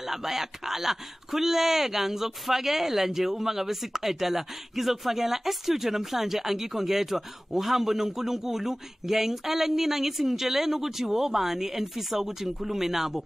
bayakhala bayakhala. Khuleka ngizokufakela nje uma ngabe siqeda la. Ngizokufakela e-studio namhlanje angikho ngedwa. Uhambo noNkulunkulu. Ngiyayicela kunina ngithi ngitsheleni ukuthi wobani enfisa ukuthi ngikhulume nabo.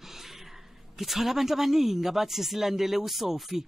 Ngithola abantu abaningi abathi silandele uSophie.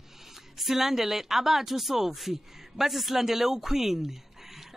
Silandele abathu Sophie bathi silandele uQueen.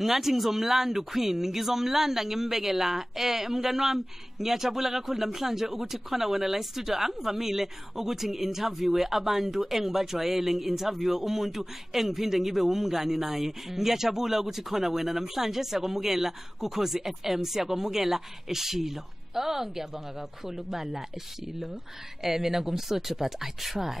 Ngathi ngizomlanda uQueen ngizomlanda ngimbeke la eh mngani wami ngiyajabula kakhulu namhlanje ukuthi kukhona wena la studio angivamile ukuthi ngi-interviewe abantu engibajwayele ngi-interviewe umuntu engiphinde ngibe umngani naye ngiyajabula ukuthi khona wena namhlanje siyakwamukela kukhozi FM siyakwamukela eshilo Oh ngiyabonga kakhulu kuba la eShilo. Eh mina ngumsuthu but I try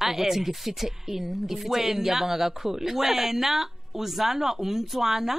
Ah, ukuthi eh. ngifithe in, ngifithe in Wena- ngiyabonga kakhulu. wena uzalwa umntwana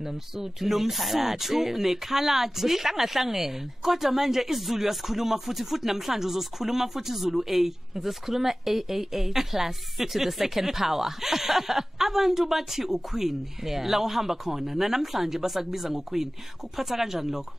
Nomsuthu nomsuthu nekhalathi. Kuhlangahlangene. kodwa manje isiZulu uyasikhuluma futhi futhi namhlanje uzosikhuluma futhi iZulu A. Ngizosikhuluma AAA plus to the second power. abantu bathi uQueen. Yeah. la uhamba khona. Na namhlanje basakubiza ngoQueen. Kukuphatha kanjani lokho?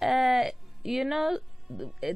Uh you know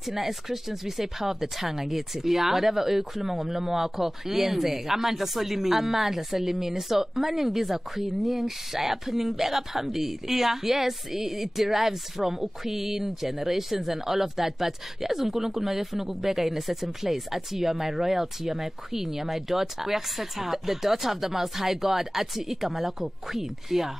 thina as Christians we say power of the tongue angithi Yeah. whatever uyikhuluma ngomlomo wakho yenzeka. Amandla solimini. Amandla selimini so manje ngibiza queen ngishaya pha ningibeka phambili. Yeah. yes it, it derives from uqueen generations and all of that but yazi uNkulunkulu make efuna ukubeka in a certain place. Athi you are my royalty you are my queen you are my daughter. Uyakuset up. the, the daughter of the most high god. Athi igama lakho queen. Yeah.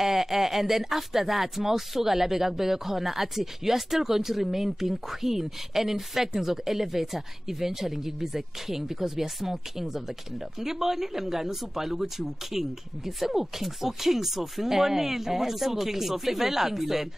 uh, uh, and then after that mawusuka la bekakubeke khona athi you are still going to remain being queen and in fact ngizoku elevator eventually ngikubize king because we are small kings of the kingdom. Ngibonile mngani usubhala ukuthi uking. Ngisengu king so uking Sophie ngibonile ukuthi usuking Sophie. ivelaphi lena?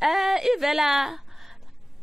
Eh ivela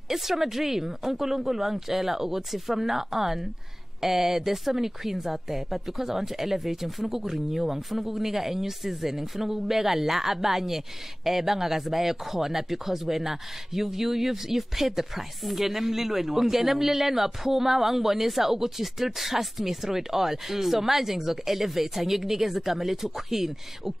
it's from a dream. uNkulunkulu wangitshela ukuthi from now on uh there's so many queens out there but because I want to elevate you ngifuna ukukurenew ngifuna ukukunika a new season ngifuna ukubeka la abanye eh bangakazi baye khona because wena you've you you've you've paid the price ngene emlilweni ungena waphuma. emlileni waphuma wangibonisa ukuthi you still trust me through it all Mm. so manje ngizoku elevator ngikunikeza igama lethu queen uking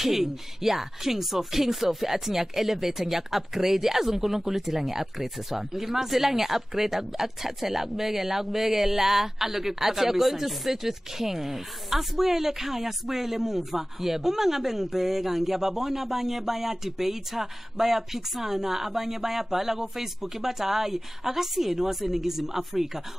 King. yeah King Sophie. king sophie athi ngiyak elevator ngiyak upgrade yazi uNkulunkulu udila nge upgrade seswami Ngimazi udila kahle. nge upgrade akuthathela akubeke la akubeke la Aloke athi you're kuphakamisa going to nje. sit with kings. Asibuyele ekhaya asibuyele emuva. Yebo. uma ngabe ngibheka ngiyababona abanye baya debate bayaphikisana abanye bayabhala ko Facebook bathi hayi akasiyena waseningizimu Afrika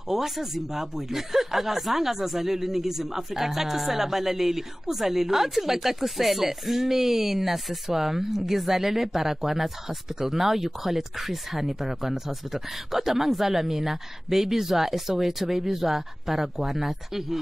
owaseZimbabwe lo. Akazange azazalelwe eningizimu Afrika. Aha. acacisela abalaleli uzalelwe Awuthi ngibacacisele mina siswami ngizalelwe eBaragwanath Hospital. Now you call it Chris Hani Baragwanath Hospital. Kodwa mangizalwa mina beyibizwa eSoweto beyibizwa Baragwanath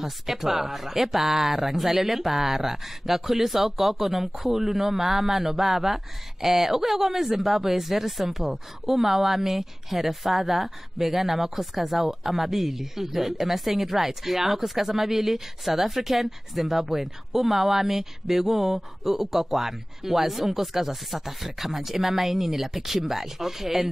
Hospital. Ebhara. eBhara ngizalelwe eBhara. Ngakhuliswa ugogo nomkhulu nomama nobaba. Eh ukuya kwami eZimbabwe is very simple. Uma wami had a father beka namakhosikazi awu amabili. Am I saying it right? Yeah. amakhosikazi amabili South African Zimbabwean. Uma wami beku u- ugogo wami was unkosikazi wase South Africa manje emamayinini lapha eKimberley Okay. and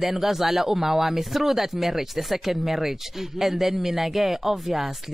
then kwazala uma wami through that marriage the second marriage. And then mina ke obviously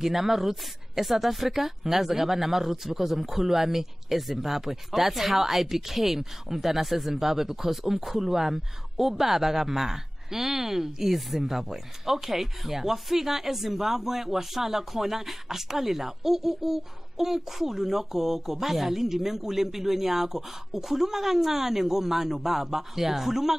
nginama roots eSouth Africa ngaze ngaba nama roots because umkhulu wami eZimbabwe. That's how I became umntana seZimbabwe because umkhulu wami ubaba kama Mm. iZimbabwe. Okay. Yeah. wafika eZimbabwe wahlala khona asiqale la. U u- u umkhulu nogogo badlala Yeah. indima enkulu empilweni yakho. Ukhuluma kancane ngoma nobaba. Yeah. ukhuluma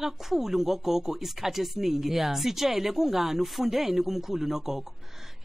kakhulu ngogogo isikhathi esiningi. Yeah. sitshele kungani ufundeni kumkhulu nogogo?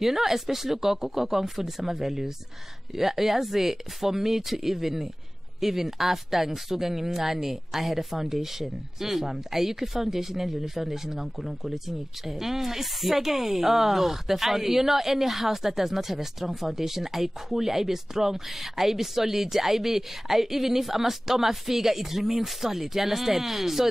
You know especially ugogo ugogo wangifundisa ama values Ya- yazi for me to even even after ngisuke ngimncane i had a foundation. Siswami ayikho i foundation endlule i foundation kaNkuluNkulu ethi ngikutshela Mm, isisekelo. Oh, the found, you know any house that does not have a strong foundation ayikhuli ayibe strong ayibe solid ayibe ayi, even if ama storm afika it remains solid you understand? Mm. so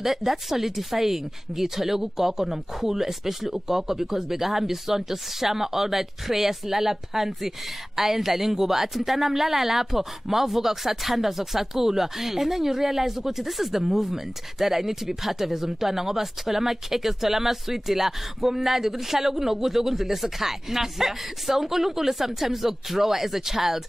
that that's solidifying ngithole kugogo nomkhulu especially ugogo because bekahamba isonto sishama all that prayers lala phansi ayendlala ingubo athi mntanami lala lapho. Mawuvuka kusathandazwa kusaculwa and then you realize ukuthi this is the movement that i need to be part of as umntwana ngoba sithola cake sithola ama sweet la kumnandi ukuthi hlale kunokudla okundlule esekhaya so uNkulunkulu sometimes look draw as a child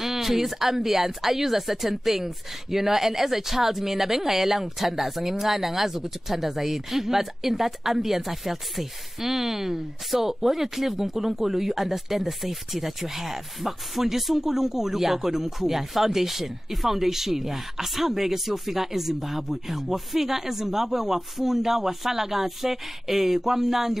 mm. to his ambience. I use a certain things you know and as a child mina bengingayelanga ukuthandaza ngimncane ngazi ukuthi ukuthandaza yini. Mm -hmm. but in that ambience i felt safe. Mm. so when you live kuNkulunkulu you understand the safety that you have. Bakufundisa uNkulunkulu gogo nomkhulu. Yeah foundation. Ifoundation Yeah. asihambe ke siyofika eZimbabwe. Wafika eZimbabwe wafunda wahlala kahle eh kwamnandi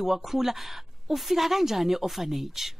wakhula. Ufika kanjani orphanage?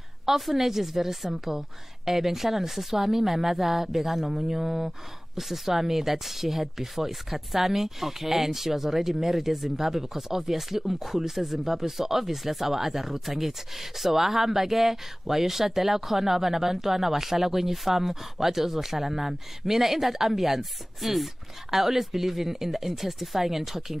Orphanage is very simple. Eh bengihlala nosisi wami my mother bekanomunye usisi wami that she had before isikhathi sami. Okay. and she was already married eZimbabwe because obviously umkhulu seZimbabwe so obviously that's our other roots angithi. So wahamba ke wayoshadela khona waba nabantwana wahlala kwenye farm wathi uzohlala nami. Mina in that ambience sis, i always believe in in, in testifying and talking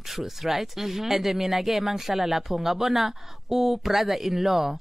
truth right? Mm -hmm. and eh, mina ke mangihlala lapho ngabona u brother in law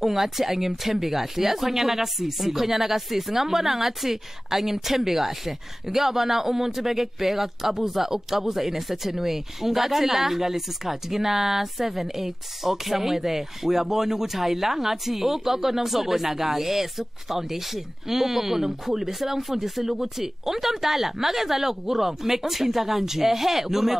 ungathi angimthembi kahle. Yazi Umkhwenyana umkhu- kasisi lo. umkhwenyana kasisi. Ngambona ngathi angimthembi kahle. Ngiyabona umuntu beke kubheka ukucabuza ukucabuza in a certain way. Ngathi ungakanani la ngalesi sikhathi? ngina 7 8 okay. somewhere there. Uyabona ukuthi hayi la ngathi ugogo nomkhulu bese- sobonakala yes uk- foundation ugogo nomkhulu bese bangifundisile ukuthi umuntu omdala makenza lokho ku wrong mekuthinta kanje ehe noma ku-wrong.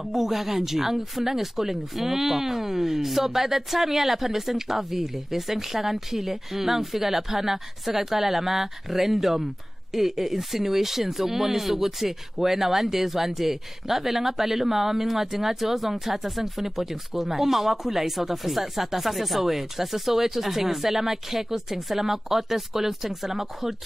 ekubuka kanje. Angifunda ngesikole ngifuna ugogo so by the time yalapha bese ngixavile bese ngihlakaniphile mangifika laphana sekacala lama random i- i- insinuations ukubonisa ukuthi wena one day is one day ngavela ngabhalela uma wami incwadi ngathi ozongithatha sengifuna i-boarding school manje. Uma wakhula eSouth Africa Sa- South Africa. saseSoweto. saseSoweto sithengisela ama cake usithengisela ama kote esikoleni sithengisela ama cold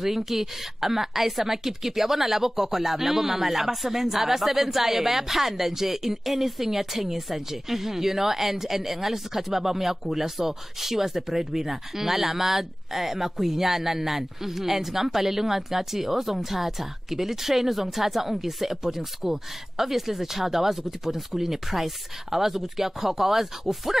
drink ama ice ama kip kip yabona labo gogo labo labo mama labo. abasebenzayo, abasebenzayo bakhuthele. bayaphanda nje in anything yathengisa nje you know and and ngaleso sikhathi baba uyagula so she was the breadwinner. Ngalama eh, magwinyana nani and ngambhalela ngathi ngathi ozongithatha gibela itrain uzongithatha ungise e boarding school. Obviously as a child awazi ukuthi boarding school ine price awazi ukuthi kuyakhokhwa awazi ufuna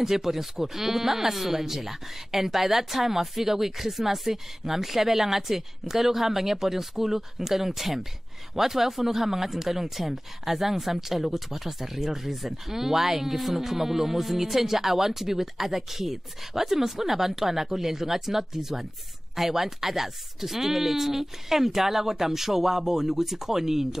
nje boarding school. Ukuthi mangasuka nje la and by that time wafika kwi Christmas ngamhlebela ngathi ngicela ukuhamba nge boarding school ngicela ungithembe. Wathi wayefuna ukuhamba ngathi ngicela ungithembe. Azange samtshela ukuthi what was the real reason why ngifuna ukuphuma kulomuzi ngithe nje i want to be with other kids. Wathi masikunabantwana kulendlu ngathi not these ones. I want others to stimulate me. Emdala kodwa I'm sure wabona ukuthi khona into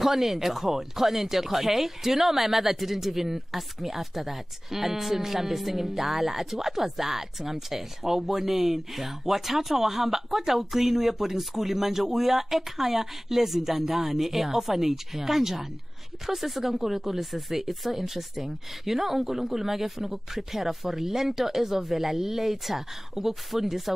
khona into ekhona. Khona into ekhona. Okay. do you know my mother didn't even ask me after that until mhlambe sengimdala. Athi what was that? Ngamtshela. Wawuboneni Yeah. wathathwa wahamba kodwa ugcina uye boarding school manje uya ekhaya lezintandane Yeah. eorphanage Yeah. kanjani? Iprocess kaNkulunkulu sisi it's so interesting. You know uNkulunkulu make efuna ukuprepare for lento ezovela later ukukufundisa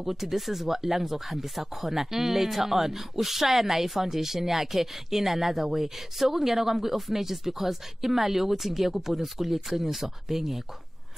ukuthi this is what la ngizokuhambisa khona later on. Ushaya naye foundation yakhe in another way. So kungena kwami kwi orphanages because imali yokuthi ngiye ku boarding school yeqiniso bengekho.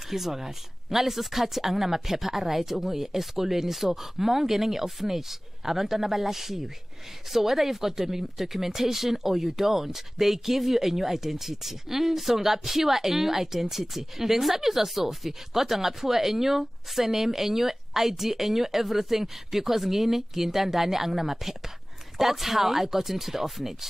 Ngizwa kahle. Ngaleso sikhathi anginamaphepha aright uku- esikolweni. So mawungene ngeorphanage abantwana balahliwe. So whether you've got domi- documentation or you don't they give you a new identity. So ngaphiwa a new identity. Bengisabizwa Sophie kodwa ngaphiwa a new surname a new ID a new everything because ngini? Ngintandane anginamaphepha. That's Okay. how i got into the orphanage.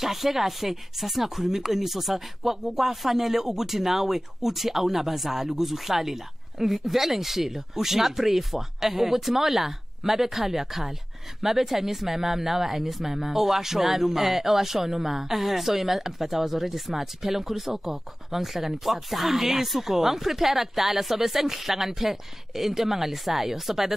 Kahle kahle. Sasingakhuluma iqiniso sa- kwa- kwa- kwafanele ukuthi nawe uthi awunabazali ukuze uhlale la. Ngi- vele ngishilo. Ngabriefwa ukuthi mawla mabekhala uyakhala. Mabethi i miss my mom now i miss my mom. Owashona uma. eh, owashona uma. So you but i was already smart. Phela ngikhuliswa ugogo. Wangihlakaniphisa ugogo. wangiprepare kudala. So bese ngihlakaniphe into emangalisayo. So by the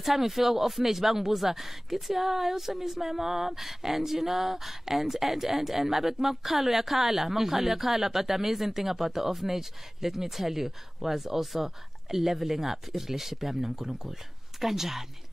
time ngifika ku orphanage bangibuza ngithi i also miss my mom. And you know and and and and mabe makukhala uyakhala makukhala uyakhala. But the amazing thing about the orphanage let me tell you was also leveling up i relationship yami noNkulunkulu kanjani?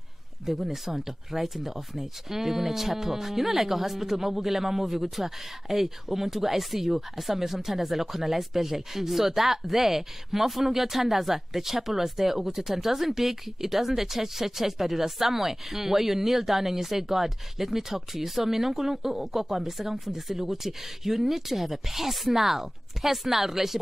Bekunesonto right in the orphanage mm. bekune chapel you know like a hospital mawubukela ama movie kuthiwa hey umuntu ku ICU asambe somthandazela khona la isibedlela mhm. so that there mawufuna ukuyothandaza the chapel was there ukuthi it wasn't big it wasn't a church church church but it was somewhere mm. where you kneel down and you say god let me talk to you so mina uNkulunkulu gogo wami sekangifundisile ukuthi you need to have a personal personal relationship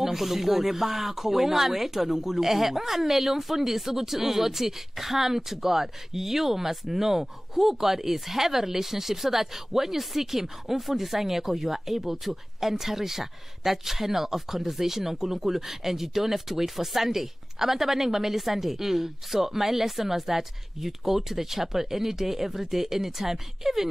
noNkulunkulu. bakho wena wedwa noNkulunkulu. Ungameli umfundisi ukuthi mm. uzothi come to God. You must know who God is. Have a relationship so that when you seek him umfundisi angekho you are able to enterisha that channel of conversation noNkulunkulu and you don't have to wait for Sunday abantu abaningi bameli Sunday mm. so my lesson was that you go to the chapel any day every day anytime even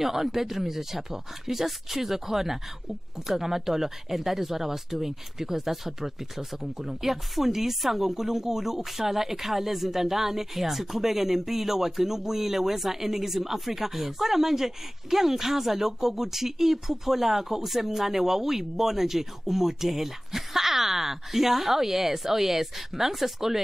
your own bedroom is a chapel you just choose a corner uguqa ngamadolo and that is what I was doing because that's what brought me closer kuNkulunkulu yakufundisa ngoNkulunkulu ukuhlala ekhaya lezintandane siqhubeke nempilo wagcina ubuyile weza eningizimu Afrika Yes. kodwa manje kuyangichaza lokho ukuthi iphupho lakho usemncane wawuyibona nje umodela Ha! Yeah. Oh yes, oh yes. Mangisesikolweni,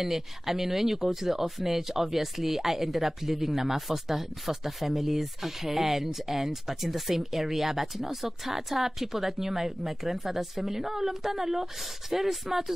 I mean when you go to the orphanage, obviously I ended up living nama foster foster families Okay. and and but in the same area but you know sokuthatha people that knew my my grandfather's family. No, lo mntana lo very smart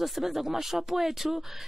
shop.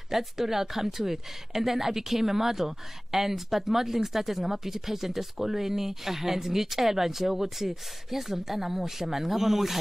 That story I'll come to it. And then I became a model and but modeling started ngama beauty pageant esikolweni Uh-huh. and ngitshelwa nje ukuthi yazi lo mntana muhle man ngabona ukuthi.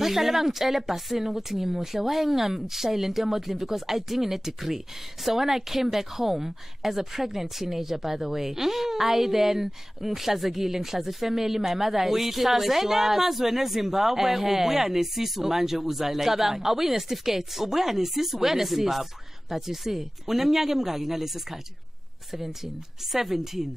Bahlale bangitshela ebhasini ukuthi ngimuhle waye ngingamshayi lento yemodeling because I didn't a degree so when I came back home as a pregnant teenager by the way mm. I then ngihlazekile ngihlaze family. My mother is still where she uyihlazele emazweni eZimbabwe ubuya nesisu manje uza la cabanga ekhaya. awubuyi ne certificate ubuya nesisu Ubuya kwele ne sis. Zimbabwe but you see uneminyaka emingaki ngalesi sikhathi? 17 17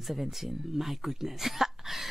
17 my goodness.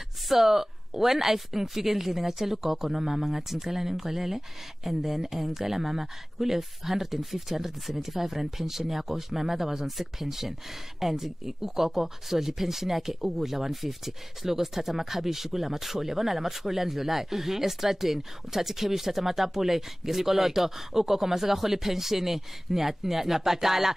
So when i f- ngifike endlini ngatshela ugogo nomama ngathi ngicela ningixolele and then eh, ngicela mama kule 150 175 rand pension yakho my mother was on sick pension and i- ugogo so li pension yakhe ukudla 150 siloko sithatha amakhabishi kulama trolley yabona lama trolley andlulayo? Estradweni uthatha ikhabishi uthatha amatapule ngesikoloto ugogo maseka hola pension niya- niya- niyabhadala.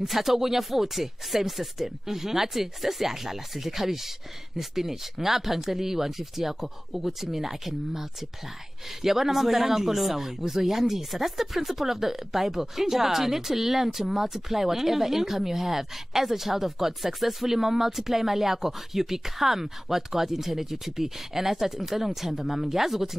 ngithatha okunye futhi same system. Ngathi sesiyadlala sidle ikhabishi nespinach ngapha ngicela i150 yakho ukuthi mina i can multiply. Yabona mamntana wena. uzoyandisa. That's the principle of the bible. Ukuthi you need to learn to multiply whatever mm-hmm. income you have. As a child of god successfully multiply imali yakho you become what god intended you to be. And i thought ngicela ungithembe mama ngiyazi ukuthi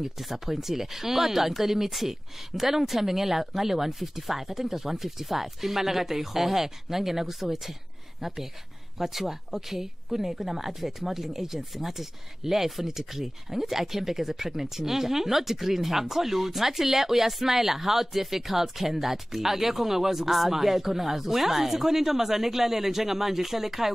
ngikudisappointile. Mm. Kodwa ngicela imeeting ngicela ungithembe ngale 155 i think it was 155 Imali akade ayihola. ehe ngangena ku Sowetan ngabheka kwathiwa okay kune kunama advert modeling agency ngathi le ayifuna degree. Angithi i came back as a pregnant teenager mhm. no degree in hand. Ngathi le uyasmile how difficult can that be? Akekho ongakwazi ukusmile. Ongazi uyazi ukuthi khona intombazane ekulalele njengamanje ekhaya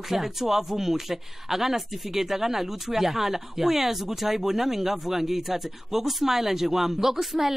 kuthiwa wava umuhle akana certificate akanalutho uyeza ukuthi hayibo nami ngingavuka ngiyithathe nje kwami.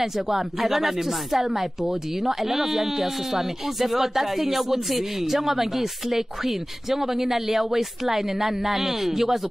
Nje kwami. I don't have to sell my body you know? A lot of young girls mm, siswami they've got that thing yokuthi njengoba ngiyislay queen njengoba ngina layer waistline nani nani ngikwazi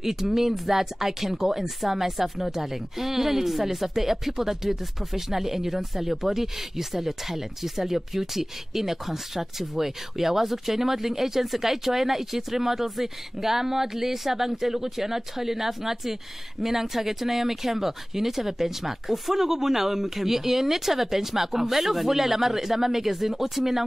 it means that i can go and sell myself no darling. You don't need to sell yourself. There are people that do this professionally and you don't sell your body you sell your talent. You sell your beauty in a constructive way. Uyakwazi ukujoin a modeling agency ngayijoina i-G3 models. Ngamodelisha bangitshela ukuthi you're not tall enough. Ngathi mina ngithagethe Naomi Campbell. You need to have a benchmark. Ufuna ukuba unawe You, you need to have a benchmark. Kumele uvule lama nokuthi. lama magazine uthi mina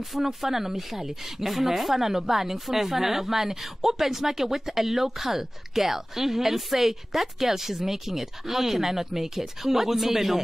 ngifuna ukufana nomihlali, ngifuna ukufana nobani, ngifuna ukufana Ehhe. nobani. U benchmark it with a local girl and say that girl she's making it. How can I not make it? Ube made her?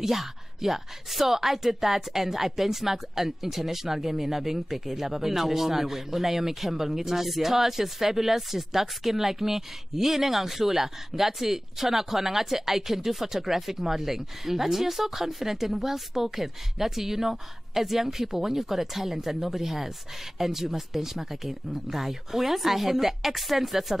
Yeah. Yeah. So I did that and I benchmarked an international game laba ba Unaomi international. wena. uNaomi Campbell ngithi she's tall, she's fabulous, she's dark skinned like me. Yini engangihlula? Ngathi chona khona ngathi I can do photographic modeling. But you're so confident and well spoken. Ngathi you know as young people when you've got a talent that nobody has and you must benchmark again ngayo. I had the accent that South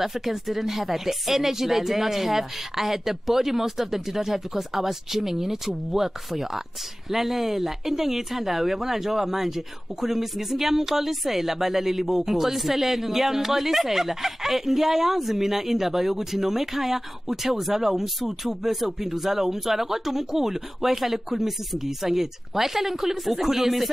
Africans didn't have. I had the energy they did not have. I had the body most of them did not have because I was gymming. You need to work for your art. lalela into engiyithandayo uyabona njengoba manje ukhuluma isingisi ngiyamxolisela abalaleli bokhozi Ngixoliseleni ngoba- ngiyamxolisela. Eh, ngiyayazi mina indaba yokuthi noma ekhaya uthe uzalwa umsuthu bese uphinda uzalwa umtswana kodwa umkhulu wayehlala ekukhulumisa isingisi angithi? Wayehlala ngikhulumisa Ukhulumise- isingisi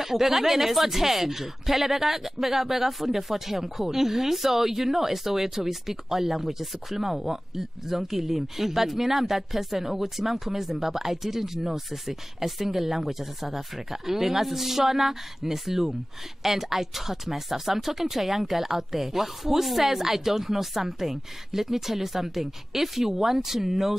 ukhulume bekangena efort ngesingisi hair nje. phela beka beka bekafunde efort hair mkhulu. So you know eSoweto we speak all languages. Sikhuluma wo- zonke ilimi. But mina i'm that person ukuthi mangiphuma eZimbabwe i didn't know sisi a single language as a South Africa. Mm. Bengazi sishona nesilungu. And I taught myself. So I'm talking to a young girl out there who says I don't know something. Let me tell you something. If you want to know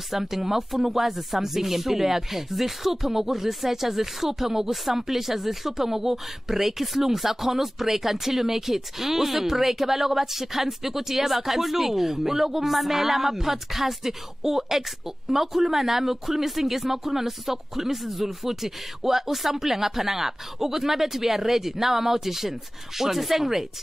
something mawufuna ukwazi something ngempilo yakho. Zihluphe. zihluphe ngoku researcha zihluphe ngoku samplisha zihluphe ngoku break isilungu sakhona usibreak until you make it. Mm. Usibreak baloko bathi she can't speak uthi yeba can't speak. Usikhulume. uloku mamela ama Zame. podcast u ex- u- mawukhuluma nami ukhuluma isingisi mawukhuluma nosisi wakho ukhuluma isiZulu futhi u- usample ngapha nangapha. Ukuthi mabethi we are ready now ama auditions uthi ready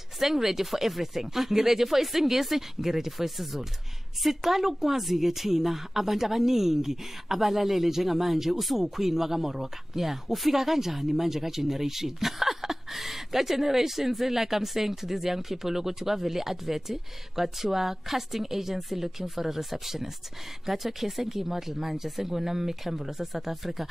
seng ready for everything. Ngi ready for isingisi ngi ready for isiZulu Siqala ukwazi ke thina abantu abaningi abalalele njengamanje usuqueen waka Morocco. Yeah. Ufika kanjani manje ka generation? ka generations like i'm saying to these young people ukuthi kwavele advert kwathiwa casting agency looking for a receptionist ngathi okay sengiyimodel manje senguna Campbell ose South Africa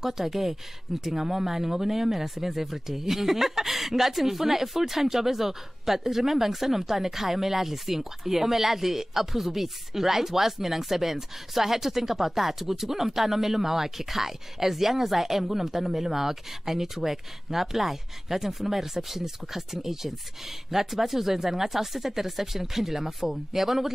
kodwa ke ngidinga more money ngoba unayomeka sebenza every day ngathi ngifuna a full time job ezo but remember ngisenomntwana ekhaya umele adle isinkwa Yeah. umele adle aphuza ubisi Mm-hmm. right? Whilst mina ngisebenza. So i had to think about that ukuthi kunomntwana omele uma wakhe ekhaya. As young as i am kunomntwana omele uma wakhe. I need to work. Nga-apply ngathi ngifuna uba receptionist ku-casting agency. Ngathi bathi uzoyenzani ngathi i'll sit at the reception ngiphendule amafoni ngiyabona ukuthi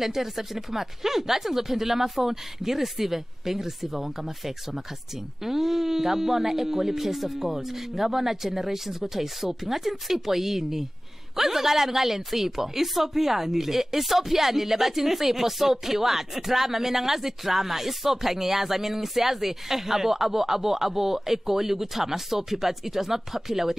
le nto ye-reception iphumaphi? Hmm. Ngathi ngizophendula amafoni ngireceive bengireceive wonke ama-fax wama-casting. Hmm. Ngabona egoli place of gold. Ngabona generations ukuthi ayisophi ngathi insipho yini kwenzakalani ngale nsipho Isophiyani le. Isophiyani le? Bathi insipho soapy what? Drama mina ngazi drama. Isoapy ngiyazi i mean ngisiyazi abo abo abo abo egoli ukuthi ama soapy but it was not popular with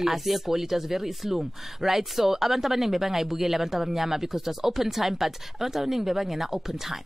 us. Yes. egoli it was very islung right? So abantu abaningi bebangayibukeli abantu abamnyama because it was open time but abantu abaningi bebangena open time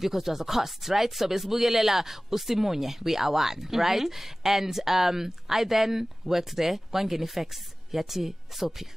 because it was a cost right? So besibukelela usimunye we are one right? And um i then worked there kwangena ifex yathi soapy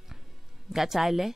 ngathi hayi le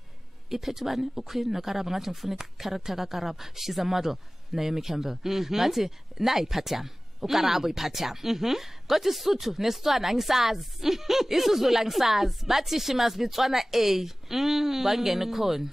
iphethe ubani? Uqueen nokarabo ngathi ngifuna icharacter kakarabo she's a model naomi campbell. Mhm. Ngathi nayi iphathi yami. Ukarabo mm. iphathi yami. Mhm. Kodwa isuthu nesitswana angisazi. isizulu angisazi. Bathi she must be tswana a. Mm. Kwangena khona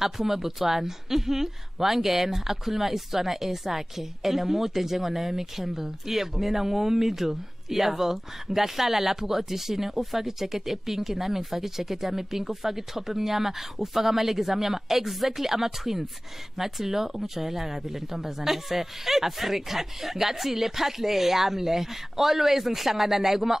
aphuma eBotswana. Mhm. Wangena akhuluma isitswana esakhe enemude njengo Naomi Campbell. Mina ngo middle Yeah. yabo ngahlala lapho ku audition ufaka ijacket epink nami ngifaka ijacket yami epink ufaka itop emnyama ufaka amalegs amnyama exactly ama twins ngathi lo ungijwayela kabi le ntombazana yase Africa ngathi le part le yami le always ngihlangana naye kuma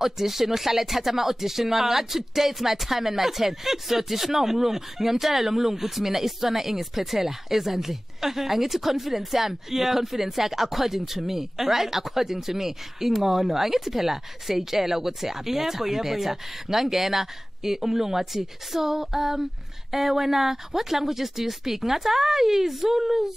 audition uhlala ethatha ama audition wami ngathi today it's my time and my turn so audition umlungu ngiyamtshela lo mlungu ukuthi mina isitswana engisiphethela ezandleni. Angithi confidence yami Yeah. yeah. confidence yakhe according to me right? According to me ingcono. Angithi phela siyayitshela ukuthi I'm better Yebo, I'm yebo, better yebo. ngangena i- umlungu wathi so um eh wena what languages do you speak? Ngathi hayi Zulu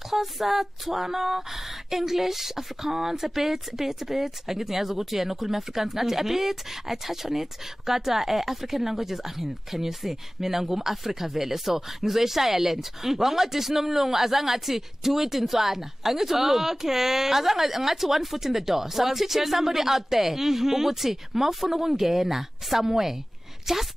Xhosa Tswana English Afrikaans a bit a bit a bit. Angithi ngiyazi ukuthi yena ukhuluma Afrikaans ngathi a bit I touch on it. Got uh, African languages I mean can you see? Mina ngum Africa vele so ngizoyishaya lento wangodisha nomlungu azangathi do it in Tswana angithi umlungu Okay. azangathi ngathi one foot in the door. So I'm Was teaching telling somebody them- out there ukuthi mawufuna ukungena somewhere just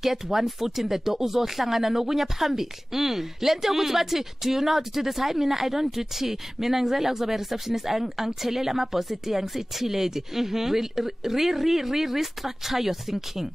get one foot in the door uzohlangana nokunye phambili. Mm. Lento yokuthi mm. bathi do you know how to do this? Hayi mina i don't do tea. Mina ngizela kuzoba receptionist ang- angithelela ama boss tea angisi tea lady mhm. re re re re restructure your thinking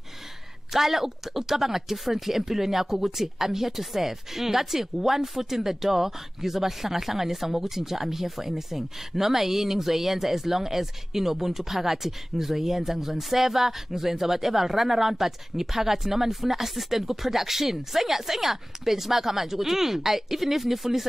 qala ucabanga differently empilweni yakho ukuthi i'm here to serve. Mm. Ngathi one foot in the door ngizoba hlangahlanganisa ngokuthi nje i'm here for anything. Noma yini ngizoyenza as long as inobuntu phakathi ngizoyenza ngizoniserva ngizoyenza whatever I'll run around but ngiphakathi noma nifuna assistant ku production senya senya benchmark manje ukuthi mm. I, even if nifuna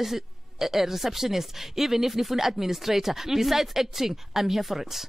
a receptionist even if nifuna administrator mm-hmm. besides acting i'm here for it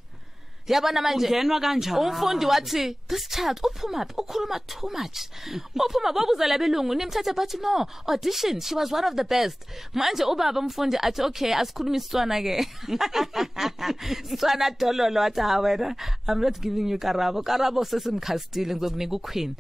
yabona manje Ungenwa kanjani? umfundi wathi this child uphuma phi? Ukhuluma too much. Uphuma babuza labelungu nimthathe bathi no audition she was one of the best. Manje ubaba umfundi athi okay asikhuluma isitswana ke. Sitswana dololo wathi ha wena i'm not giving you karabo. Karabo sesimcastile ngizokunika uqueen.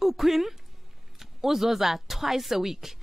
uqueen uzoza twice a week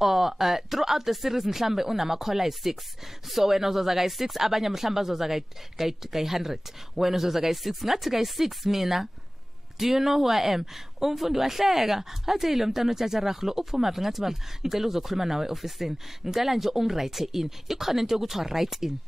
or uh, throughout the series mhlambe unama caller ay6 so wena uzoza kay6 abanye mhlambe azoza kay kay 100 wena uzoza kay6 ngathi kay6 mina do you know who i am umfundi wahleka. Athi lo mntana ujaja rahlo uphuma phi? Ngathi baba ngicela uzokhuluma nawe officeini ngicela nje ungwrite in. Ikhona into yokuthi write in.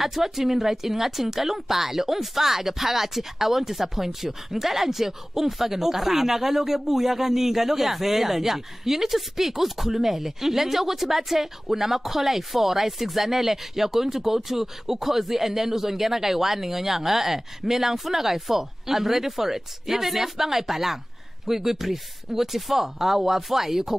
Athi what do you mean write in? Ngathi ngicela ungibhale ungifake phakathi. I won't disappoint you. Ngicela nje ungifake nokarabo. Ukhwina kaloku ebuya kaningi kaloku evela nje. You need to speak uzikhulumele. Lento yokuthi bathe unama call ayi4 ayi6 zanele you're going to go to ukhozi and then uzongena kayi1 ngonyanga eh mina ngifuna kayi4 i'm ready for it. Even Yazi ya? if bangayibhalanga. Kwi kwi brief ukuthi 4 hawu wa4 ayikho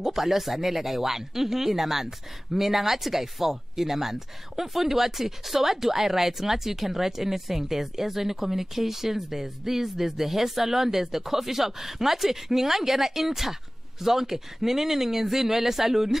kubhalwe zanele kayi1 in a month. Mina ngathi kayi4 in a month. Umfundi wathi so what do i write? Ngathi you can write anything. There's ezweni communications there's this there's the hair salon there's the coffee shop. Ngathi ngingangena inter zonke. Nini nini ngenza inwele salon.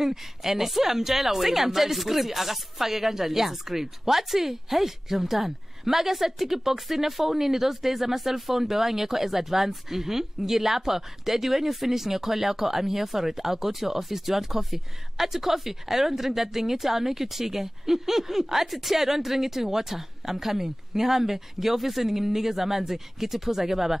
And usuyamtshela wena Singiyamtshela manje ukuthi i-script. akasifake kanjani Yeah. lesi script. Wathi hey lo mntana make setiki boxini efonini those days ama cell phone bewangekho as advance mhm. ngilapha daddy when you finish ngecall yakho i'm here for it. I'll go to your office. Do you want coffee? Athi coffee? I don't drink that thing. Ithi i'll make you tea ke. Athi tea i don't drink it. In water i'm coming. Ngihambe ngeofficeini ngimnikeza amanzi. Ngithi phuza ke baba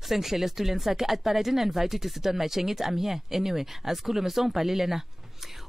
sengihlele esituleni sakhe. But i didn't invite you to sit on my chair. Ngithi i'm here anyway. Asikhulume songibhalile na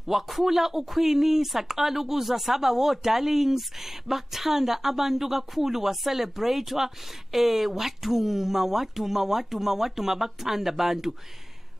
wakhula uQueenie saqala ukuzwa saba wo darlings bakuthanda abantu kakhulu wa celebratewa eh waduma waduma waduma waduma bakuthanda abantu.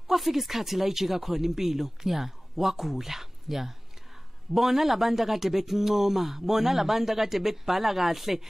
Kwafika isikhathi la ijika khona impilo. Yeah wagula. Yeah bona labantu akade bekuncoma bona labantu akade bekubhala kahle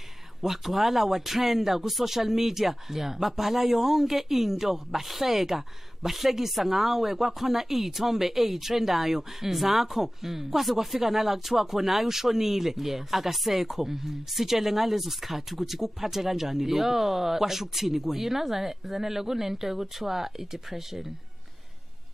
wagcwala watrenda ku social media. Yeah. babhala yonke into bahleka. Bahlekisa ngawe kwakhona izithombe ezitrendayo zakho. Kwaze kwafika nala kuthiwa khona hayi ushonile. Yes. akasekho. Sitshele ngalezo sikhathi ukuthi kukuphathe kanjani Yo, lokho kwasho ukuthini you kuwena know Zane- zanele kunento ekuthiwa i-depression.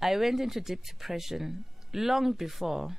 I went into deep depression long before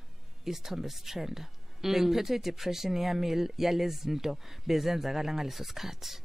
isithombe sitrenda. Bengiphethwe i-depression yami yalezinto bezenzakala ngaleso sikhathi.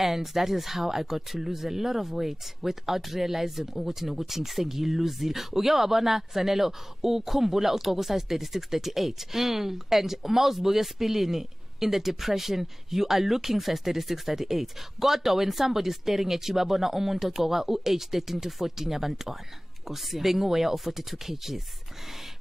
And that is how i got to lose a lot of weight without realizing ukuthi nokuthi sengiyiluzile uke wabona zanele ukhumbula ugcoka usize 36 38 and mawuzibuka esipilini in the depression you are looking size 36 38 kodwa when somebody is staring at you babona umuntu ogcoka u-age 13 to 14 yabantwana. Nkosi yami. benguweya of 42 kgs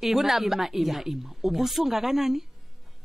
ima kunaba- ima ima Yeah. ima. Ubusungakanani?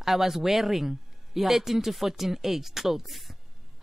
I was wearing Yeah. 13 to 14 age clothes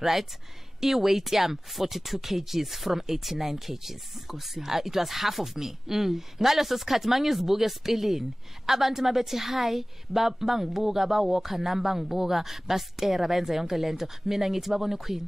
right? I-weight yam 42 kgs from 89 kgs Nkosi yami. uh, it was half of me Mm. ngaleso sikhathi mangizibuka esipilini abantu mabethi hi ba- bangibuka bawalker nami bangibuka bastera bayenza yonke lento mina ngithi babona queen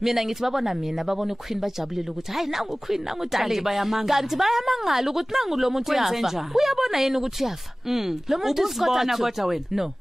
mina ngithi babona mina babona queen bajabulile ukuthi hayi nangu queen nangu darling Kanti bayamangala. kanti bayamangala ukuthi nangu lo muntu Kwenze uyafa njani? uyabona yini ukuthi uyafa Mm. lo muntu Ubuzibona uScott kodwa wena? no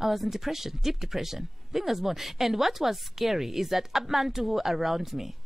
i was in depression deep depression bengazibona and what was scary is that abantu who around me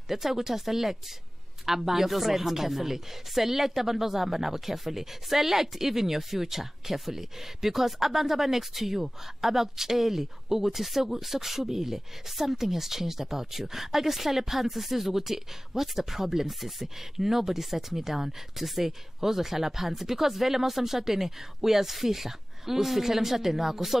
that's ukuthi I select your abantu friends carefully. Select abantu bazohamba nabo carefully. Select even your future carefully. Because abantu aba next to you abakutsheli ukuthi seku- sekushubile. Something has changed about you. Ake sihlale phansi sizwe ukuthi what's the problem sisi? Nobody sat me down to say ozohlala phansi. Because vele mawusemshadweni uyazifihla usifihlela emshadweni wakho. So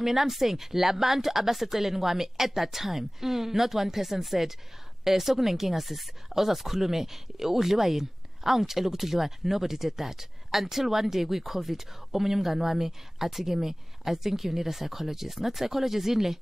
mina i'm saying labantu abaseceleni kwami at that time not one person said eh sokunenkinga sisi awuzasikhulume udliwa yini? Awungitshela ukuthi udliwa nobody did that. Until one day kwi covid omunye umngane wami athi kimi i think you need a psychologist. Ngathi psychologist yini le?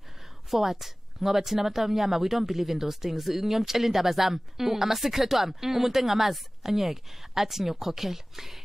For what ngoba thina abantu abamnyama we don't believe in those things. Ngiyomtshela indaba zami. U- ama secret wami. Umuntu engamazi anyeke. Athi ngiyokukhokhela.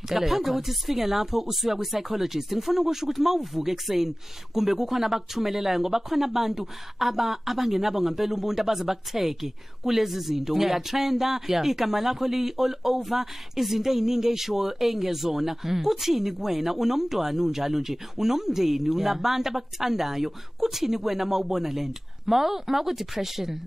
Ngicela ngaphandle yokhona. ukuthi sifike lapho usuya kwi psychologist ngifuna ukusho ukuthi mawuvuka ekseni kumbe kukhona abakuthumelelayo ngoba khona abantu aba abangenabo ngempela umuntu abaze bakutheke kulezi zinto. Yeah. uyatrenda Yeah. igama lakho li all over izinto eziningi ezisho engezona kuthini kuwena? Unomntwana unjalo nje? Unomndeni? Unabantu abakuthandayo? Kuthini kuwena mawubona lento? Mau mau depression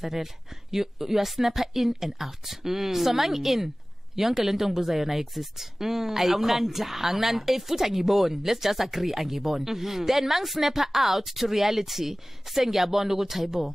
zanele you you are snapper in and out. So mang in yonke lento ngibuza yona exist. Ayikho. awunandaba. anginan eh futhi angiboni. Let's just agree angiboni. Then mang snapper out to reality sengiyabona ukuthi hayibo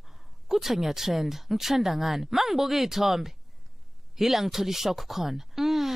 kuthi ngiyatrend ngitrenda ngani? Mangibuka izithombe hila ngithola ishock khona.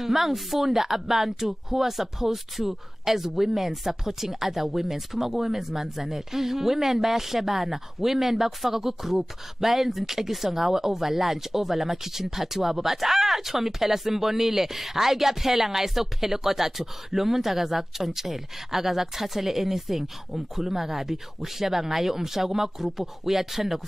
Mangifunda abantu who are supposed to as women supporting other women. Siphuma ku women's month zanele women bayahlebana women bakufaka ku group bayenza inhlekiso ngawe over lunch over lama kitchen party wabo. Bathi ah chomi phela simbonile. Hayi kuyaphela ngaye sekuphele kodwa thu lo muntu akaza kutshontshele akaza kuthathele anything. Umkhuluma kabi uhleba ngaye umshaya kuma group uyatrenda ku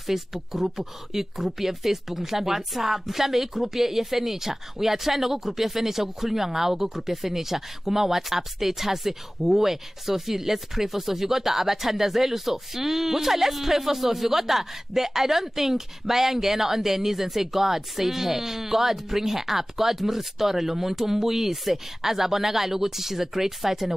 Facebook group i group ye Facebook mhlambe WhatsApp. mhlambe i group ye, ye furniture uyatrenda ku group ye furniture kukhulunywa ngawe ku group ye furniture kuma WhatsApp status uwe Sophie let's pray for Sophie. Kodwa abathandazeli uSophie. Mm. Kuthiwa let's pray for Sophie. Kodwa they I don't think bayangena on their knees and say God save her. Mm. God bring her up. God mrestore lo muntu umbuyise. Azabonakala ukuthi she's a great fighter and a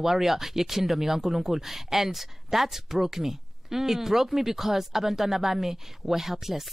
warrior ye kingdom kaNkuluNkulu and that broke me Mm. It broke me because abantwana bami were helpless.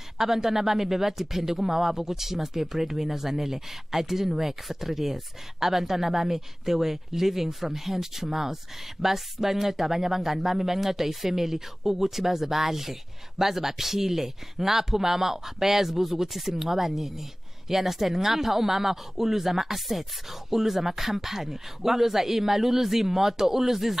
Abantwana bami beba depend kuma wabo ukuthi must be a breadwinner zanele. I didn't work for 3 years. Abantwana bami they were living from hand to mouth. Bas banceda abanye abangani bami bancedwa ifamily ukuthi baze badle, baze baphile. Ngapho mama bayazibuza ukuthi simncwaba nini. You understand ngapha umama uluza ama assets uluza ama company uluza imali uluza imoto uluza izi-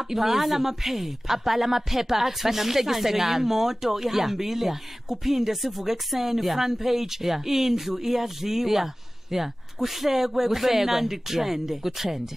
abhala imizi. amaphepha abhala amaphepha athi bahlekise namhlanje ngami imoto ihambile yeah. kuphinde sivuke ekseni Yeah. front page Yeah. indlu iyadliwa yeah yeah kuhlekwe kube Kuhlekwe. mnandi Yeah, trend kutrend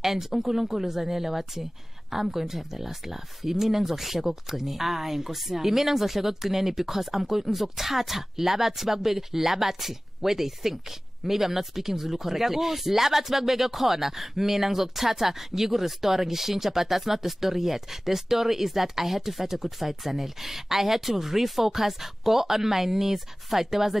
and uNkulunkulu zanele wathi I'm going to have the last laugh. Yimina engizohleka okugcineni. Hayi nkosi yami. Yimina engizohleka okugcineni because I'm going ngizokuthatha labathi bakubeke labathi where they think maybe I'm not speaking Zulu correctly. Ngiyakuzwa. labathi bakubeke khona mina ngizokuthatha ngiku restore ngishintsha but that's not the story yet. The story is that I had to fight a good fight Zanele. I had to refocus go on my knees fight. There was a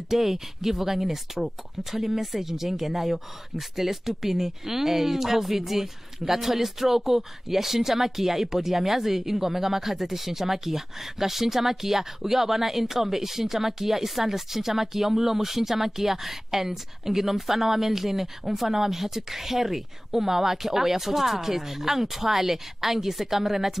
day ngivuka ngine stroke ngithola imessage nje engenayo ngisitele estupini eh i covid ngathola istroke yashintsha amagiya ibody yami yazi ingoma kaMakhadzi ethi shintsha amagiya. Ngashintsha amagiya ukuyabona inhlombe ishintsha amagiya isandla sishintsha amagiya umlomo ushintsha amagiya and nginomfana wami endlini umfana wami had to carry uma wakhe oweya 42 kgs Akuthwale. angithwale angise kamereni athi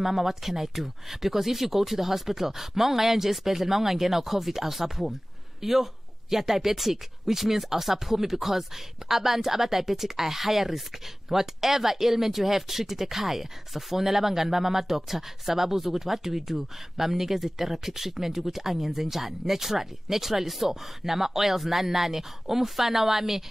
mama what can i do? Because if you go to the hospital mawungaya nje esibhedlela mawungangena ucovid awusaphumi. Yo ya diabetic which means awusaphumi because abantu aba diabetic are higher risk. Whatever ailment you have treat it ekhaya. Safonela abangani bama ama doctor sababuza ukuthi what do we do? Bamnikeza therapy treatment ukuthi angenze njani. Naturally naturally so. Nama oils nani nani. Umfana wami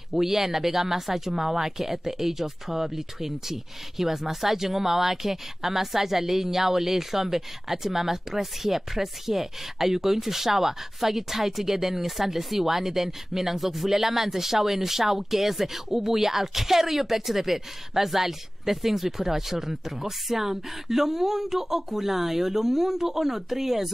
uyena beka massage uma wakhe at the age of probably 20 he was massaging uma wakhe amassage le inyawo le ihlombe. Athi mama press here press here. Are you going to shower? Fake it tight ke then ngisandle siyi1 then mina ngizokuvulela amanzi eshaweni ushawa ugeze ubuye i'll carry you back to the bed. Bazali the things we put our children through. Nkosi yami lo muntu ogulayo lo muntu ono 3 years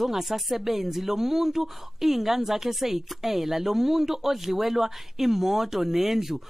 ongasasebenzi lo muntu ingane zakhe seyicela lo muntu odliwelwa imoto nendlu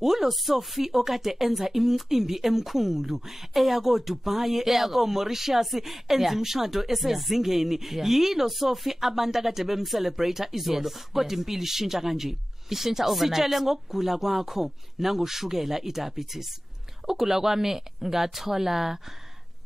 ulo Sophie okade enza imicimbi emkhulu eya ko Dubai eya ko Mauritius enza Yeah. imshado esezingeni Yeah. yilo Sophie abantu akade bemcelebrate izolo Yes, kodwa yes. impilo ishintsha kanje ishintsha overnight sitshele ngokugula kwakho nangoshukela idiabetes ugula kwami ngathola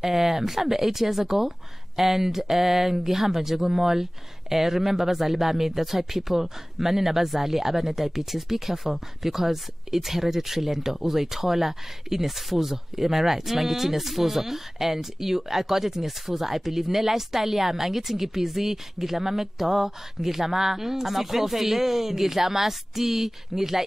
eh mhlambe 8 years ago and eh ngihamba nje ku mall eh remember abazali bami that's why people mani nabazali abane diabetes be careful because it's hereditary lento uzoyithola inesifuzo am i right? Mangithi inesifuzo. and you i got it ngesifuzo i believe. Ne lifestyle yami angithi ngibusy ngidla ama McDo ngidla ama ama sidla coffee endleleni. ngidla ama stew ngidla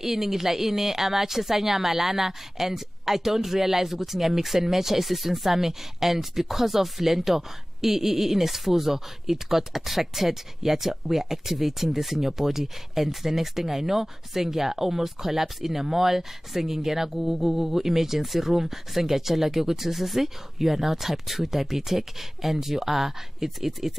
ini ngidla ini ama chisanyama lana. And I don't realize ukuthi ngiya mix and match esiswini sami. And because of lento inesifuzo. It got attracted. Yet we are activating this in your body. And the next thing i know sengiya almost collapse in a mall sengingena ku emergency room sengiyatshela ke ukuthi sisi you are now type 2 diabetic and you are it's it's it's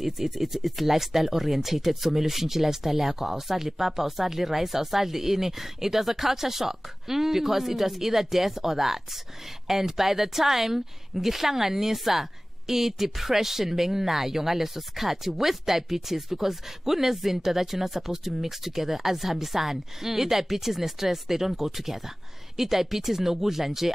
it's it's it's, it's lifestyle orientated. So mele ushintshe lifestyle yakho. Awusadli papa awusadli rice awusadli ini. It was a culture shock mm. because it was either death or that. And by the time ngihlanganisa i depression benginayo ngaleso sikhathi with diabetes because kunezinto that you're not supposed to mix together azihambisani. Mm. i diabetes ne stress they don't go together. I diabetes nokudla nje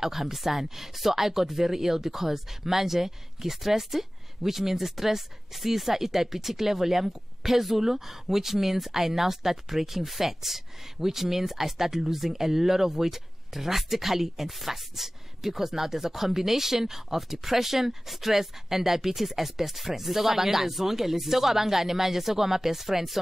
akuhambisani. So i got very ill because manje ngistressed which means stress sisa i diabetic level yami phezulu which means i now start breaking fat which means i start losing a lot of weight drastically and fast because now there's a combination of depression stress and diabetes as best friends. Zihlangene zonke lezi zinto. sekwabangane manje? Sekwama best friends. So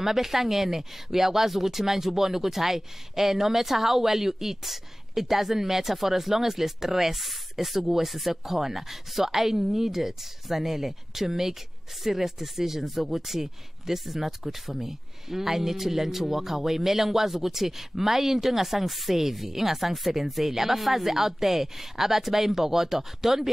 mabehlangene uyakwazi ukuthi manje ubone ukuthi hayi eh no matter how well you eat it doesn't matter for as long as le stress esikuwe sisekhona. So i needed zanele to make serious decisions ukuthi this is not good for me mm. i need to learn to walk away. Mele ngikwazi ukuthi mayinto engasangisave ingasangisebenzeli. Abafazi out there abathi bayimbokodo don't be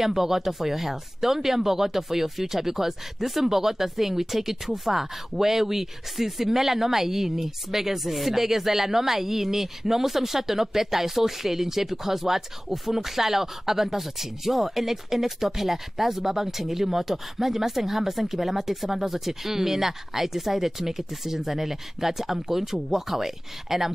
embokodo for your health. Don't be embokodo for your future because this imbokodo thing we take it too far where we si- simela noma yini. Sibekezela. Sibekezela noma yini. Noma usomshado nobhedayo sohleli nje because what? Ufuna ukuhlala abantu bazothini yo enext door phela bazuba bangithengela imoto. Manje mase ngihamba sengigibela ama taxi abantu bazothini mina i decided to make a decision zanele ngathi i'm going to walk away and i'm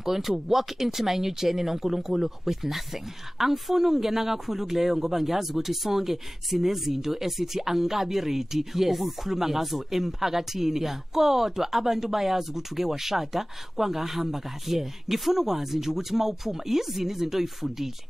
going to walk into my new journey noNkulunkulu with nothing angifuni ukungena kakhulu kuleyo ngoba ngiyazi ukuthi sonke sinezinto esithi angikabi ready Yes, ukukhuluma yes. ngazo emphakathini Yeah. kodwa abantu bayazi ukuthi uke washada kwangahamba kahle Yeah. ngifuna ukwazi nje ukuthi mawuphuma yizini izinto oyifundile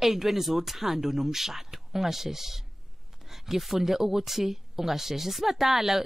eyintweni zothando nomshado ungasheshi ngifunde ukuthi ungasheshi sibadala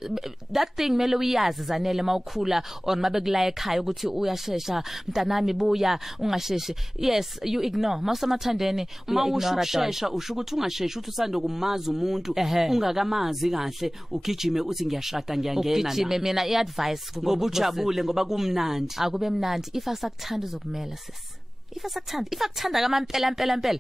that thing mele uyazi zanele mawukhula or mabekulaya ekhaya ukuthi uyashesha mntanami buya ungasheshi yes you ignore mawusamathandeni mawusho uya-ignora dog. ukushesha usho ukuthi ungasheshi uthi usanda kumazi umuntu Ehhe. ungakamazi kahle ugijime uthi ngiyashada ngiyangena ugijime la. mina i-advice ngoba ujabule ngoba kumnandi akube mnandi if asakuthanda uzokumela sisi if asakuthanda if akuthanda kamampela mpela mpela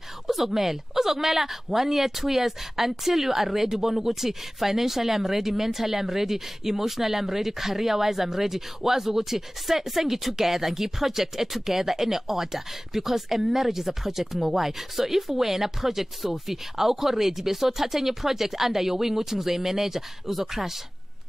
uzokumela. Uzokumela 1 year 2 years until you are ready ubona ukuthi financially i'm ready mentally i'm ready emotionally i'm ready career wise i'm ready. Wazi ukuthi se- sengi together ngi project e together ene order because a marriage is a project ngokwayo. So if wena project Sophie awukho ready besothatha enye project under your wing uthi ngizoyimanage uzocrash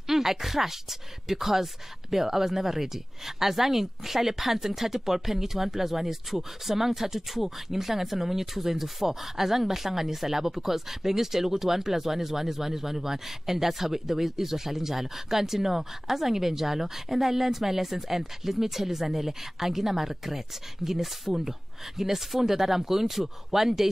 Mm. I crashed because I was never ready. Azange ngihlale phansi ngithatha iball pen ngithi 1 + 1 is 2. So mangithatha u2 ngimhlanganisa nomunye u2 zenza u4. Azange bahlanganisa labo because bengisitshela ukuthi 1 + 1 is 1 is 1 is 1 is 1 and that's how it, the way is izohlala njalo. Kanti no, azange benjalo and I learned my lessons and let me tell you Zanele, angina ma regret. Nginesifundo. Nginesifundo that I'm going to one day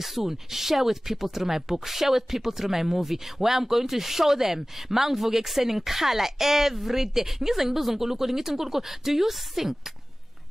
soon share with people through my book, share with people through my movie where I'm going to show them mangivuke ekseni ngikhala every day. Ngize ngibuza uNkulunkulu ngithi uNkulunkulu, do you think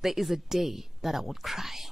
there is a day that I would cry?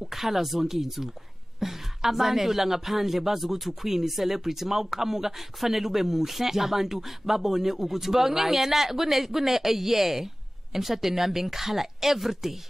ukhala zonke izinsuku abantu la ngaphandle bazi ukuthi uqueen celebrity mawuqhamuka kufanele ube muhle Yeah. abantu babone ukuthi Bo u-right. ngingena kune kune a year emshadweni wami ngikhala every day.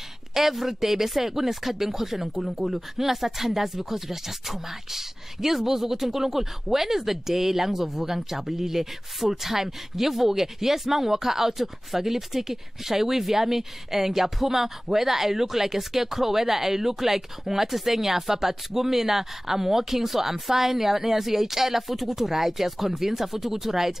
Every day bese kunesikhathi bengikhohlwe noNkulunkulu. Ngingasathandazi because it was just too much. Ngizibuza ukuthi uNkulunkulu when is the day la ngizovuka ngijabulile full time ngivuke yes mangiwalk out fake lipstick ngishaye weave yami eh, ngiyaphuma. Whether i look like a scarecrow whether i look like ungathi sengiyafa but kumina i'm walking so i'm fine. Uyayitshela futhi ukuthi right uyaziconvince futhi ukuthi right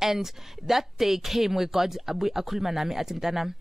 and that day came where god akhuluma nami athi mntanami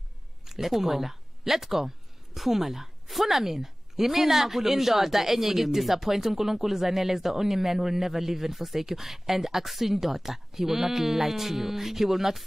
let's go. Let's go phuma la. Funa mina. Yimina indoda enye ngidisappoint uNkulunkulu zanele is the only man who will never leave and forsake you. And akusindoda he will not lie to you. He will not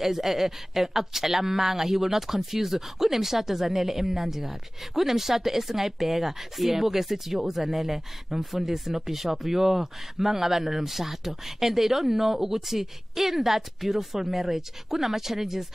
eh, eh, eh, akutshela manga. He will not confuse you. Kunemshado zanele emnandi kabi. Kunemshado esingayibheka. Sibuke sithi yo uzanele nomfundisi no bishop yo mangaba nomshado and they don't know ukuthi in that beautiful marriage kunama challenges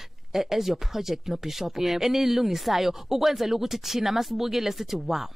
as your project no bishop Yep. enilungisayo ukwenzela ukuthi thina masibukile sithi wow.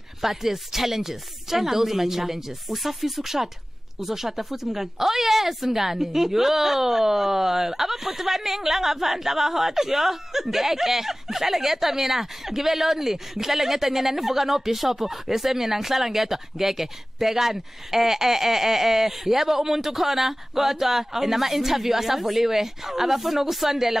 But there's challenges and Tshela those are my mina, challenges. usafisa ukushada? Uzoshada futhi mngani? Oh yes ngani yo ababhuti baningi la ngaphandle abahot yo. Ngeke ngihlale ngedwa mina. Ngibe lonely. Ngihlale ngedwa nina nivuka no bishop bese mina ngihlala ngedwa. Ngeke bhekani. Eh eh eh eh, eh yebo umuntu khona kodwa Awu- nama interview awuzwile, yes? asavuliwe. Abafuna ukusondela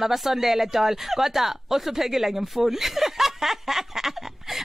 mabasondele doll. Kodwa ohluphekile ngimfuni.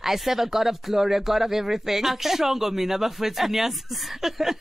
I serve a God of glory a God of everything. Akushongo mina bafethu niyazi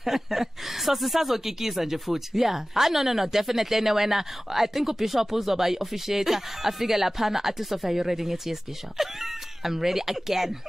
so sisazokikiza nje futhi. Yeah. Ah no no no definitely. And when I, think uBishop uzoba officiator afike laphana athi Sophia you ready. Ngithi yes Bishop. I'm ready again.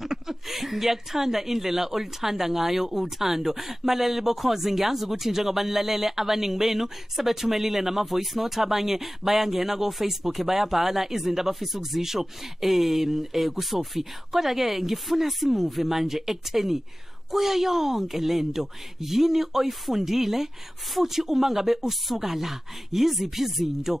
Ngiyakuthanda indlela olithanda ngayo uthando. Malaleli bokhozi ngiyazi ukuthi njengoba nilalele abaningi benu sebethumelile nama voice note abanye bayangena ko Facebook bayabhala izinto abafisa ukuzisho eh eh, ku Sophie. Kodwa ke ngifuna simuve manje ekutheni kuyo yonke lento yini oyifundile? Futhi uma ngabe usuka la yiziphi izinto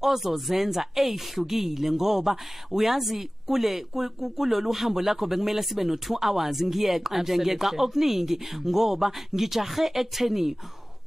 ozozenza ezihlukile ngoba uyazi kule ku- ku- kulolu hambo lakho bekumele sibe no 2 hours ngiyeqa nje ngiyeqa Absolutely. okuningi. Ngoba ngijahe ekutheni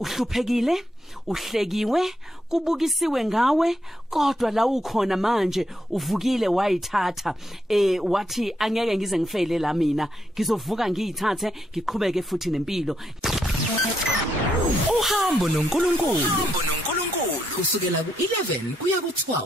uhluphekile uhlekiwe kubukisiwe ngawe kodwa la ukhona manje uvukile wayithatha. Eh wathi angeke ngize ngifele la mina ngizovuka ngiyithathe ngiqhubeke futhi nempilo. Uhambo noNkulunkulu. Kusukela ku11 kuya ku12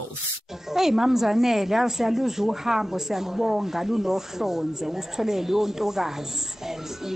Hey mamzanele yazi siyaluza uhambo siyalibonga lunohlonze usitholele leyo ntokazi.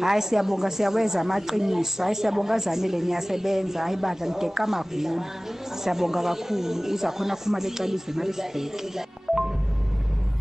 Hayi siyabonga siyawenza amaqiniso. Hayi siyabonga zanele niyasebenza. Hayi badla nigeqa amagulu siyabonga kakhulu. Uza khona khuma lecalizwe nalisibheke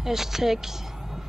hashtag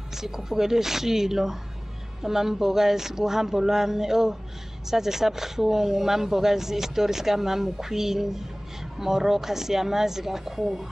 sikhuphukele isilo. Nomambokazi kuhambo lwami. Oh saze sabuhlungu mambokazi isitori sikamama uqueen. Moroka siyamazi kakhulu.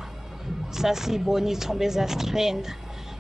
Sasiyibona iy'thombe ezasitrenda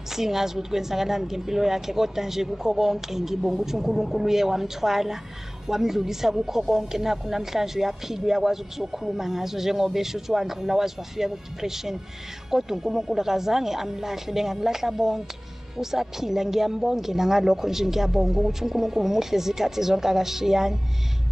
singazi ukuthi kwenzakalani ngempilo yakhe kodwa nje kukho konke ngibonga ukuthi unkulunkulu uye wamthwala wamdlulisa kukho konke. Nakho namhlanje uyaphila uyakwazi ukuzokhuluma ngazo njengoba esho ukuthi wandlula waze wafika ku-depression. Kodwa unkulunkulu akazange amlahle bengakulahla bonke. Usaphila ngiyambongela ngalokho nje ngiyabonga ukuthi unkulunkulu muhle zikhathi zonke akashiyani.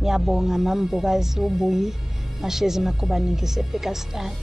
Ngiyabonga mambokazi ubuyi. Mashezi makubani sepekastani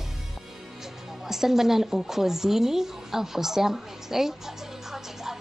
sanibonani ukhosini awu nkosi yami. Eyi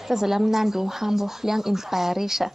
saze lamnandi uhambo liyangi-inspirisha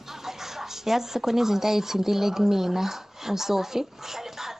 yazi sekhona izinto ayithintile kumina usofi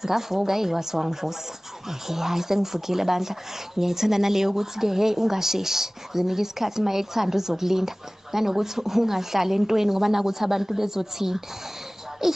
ngavuka eyi wathi wangivusa. Eh, hhayi sengivukile bandla. Ngiyayithanda naleyo ukuthi-ke heyi ungasheshi. Zinika isikhathi uma ekuthanda uzokulinda. Nanokuthi ungahlali entweni ngoba nakuthi abantu bezothini. eyi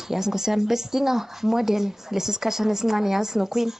yazi nkosi yami besidinga more than lesi sikhashana esincane yazi noqueen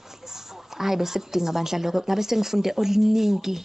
hayi bese kudinga bandla lokho ngabe sengifunde oluningi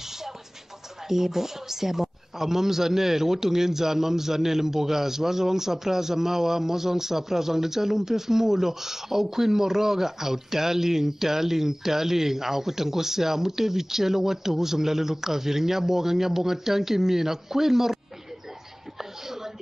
yebo siyabonga awumamzanele kodwa ungenzani mamzanele mbokazi waze wangisurprise mawami waze wangisurprise wangilethela umphefumulo awuqueen moroka awu darling darling darling. Awu kodwa nkosi yami udavid chelo kwaduka uzongilalela uqavile ngiyabonga ngiyabonga tanki mina. Queen moroka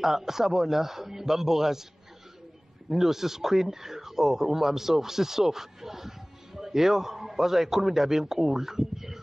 Ah sabona bambokazi nino sis queen. Oh umam sof sis sof yebo wazayikhuluma indaba enkulu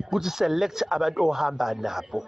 ukuthi select abantu ohamba nabo.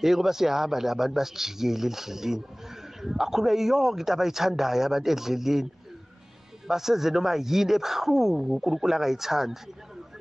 Hey ngoba siyahamba nabantu basijikele endleleni. Akhuluma yonke into abayithandayo abantu endleleni. Basenze noma yini ebuhlungu uNkulunkulu angayithandi.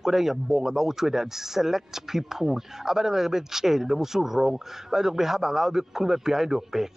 Kodwa ngiyabonga makuthi wena select people abantu angeke bekutshele noma usu-wrong balokhu behamba ngawo bekukhuluma behind your back.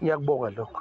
Ngiyakubonga lokho.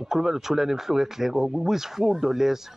Ukhuluma nothulane emhlungu ekudleko kuyisifundo leso.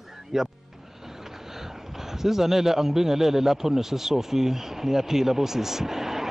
Sizanele angibingelele lapho nesisofi niyaphila bosisi.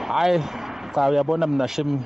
Hayi cha uyabona mina shem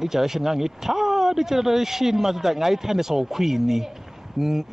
igeneration ngangiyithanda igeneration manje ngayithandiswa uqueen.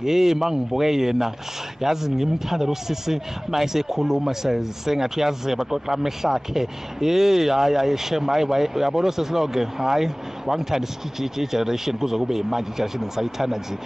Hey mangibuke yena yazi ngimthanda lo sisi mayisekhuluma sengathi uyazeba qoqa amehla akhe hey hayi hayi shem hayi uyabona sesiloke hayi wangithandisa igeneration kuze kube yimanje igeneration ngisayithanda nje.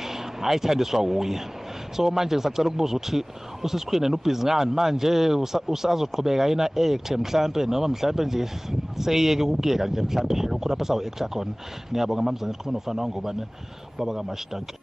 Ngayithandiswa uye so manje ngisacela ukubuza ukuthi usisikhwini nubhizi ngani? Manje usa- usazoqhubeka yena act mhlambe noma mhlambe nje seyiyeke ukuyeka nje mhlambe lokhu lapho sawo actor khona? Ngiyabonga mamzane khuluma nofana wangobani baba kamashitanke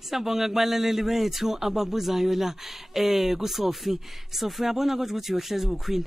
Siyabonga kubalaleli bethu ababuzayo la eh kuSophie. Sophie uyabona kodwa ukuthi uyohlezi uQueen.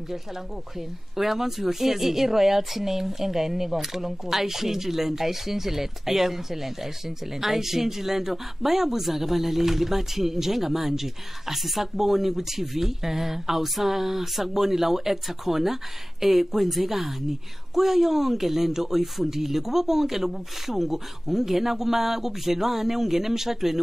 ngiyohlala nguqueen Uyabona ukuthi I- uyohlezi i- nje. i-royalty name engayinikwa unkulunkulu Ayishintshi Queen. lento. ayishintshi lento Yebo. ayishintshi lento ayishintshi lento ayishintshi lento bayabuza ke abalaleli bathi njengamanje asisakuboni ku TV Ehhe. awusakuboni la uactor khona eh kwenzekani kuyo yonke lento oyifundile. Kubo bonke lobuhlungu ungena kuma kubudlelwane ungena emshadweni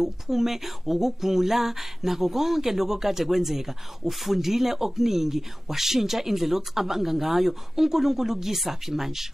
uphume ukugula. Nako konke lokho kade kwenzeka. Ufundile okuningi. Washintsha indlela ocabanga ngayo. uNkulunkulu kuyisaphi manje?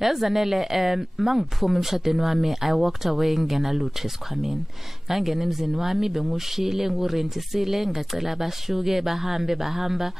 Yazanele um mangiphuma emshadweni wami i walked away ngena lutho esikhwameni. Ngangena emzini wami bengushile ngurentisile ngacela abashuke bahambe bahamba.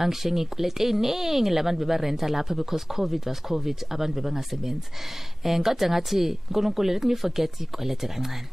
Bangishiye ngikwelete eziningi labantu bebarenta lapha because covid was covid abantu bebangasebenzi eh kodwa ngathi uNkulunkulu let me forget ikwelete kancane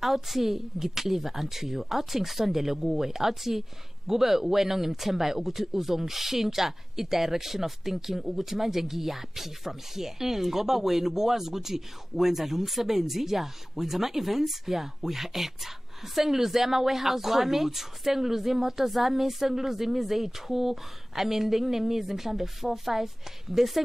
awuthi ngicleave unto you awuthi ngisondele kuwe awuthi kube wena ongimthembayo ukuthi uzongishintsha i direction of thinking ukuthi manje ngiyapi from here Mm, ngoba wena ubuwazi ukuthi wenza lo msebenzi Yeah. wenza ama events Yeah. uya actor sengiluze ama warehouse Akukho wami lutho. sengiluze imoto zami sengiluze imizi eyi2 i mean benginemizi mhlambe 4 5 bese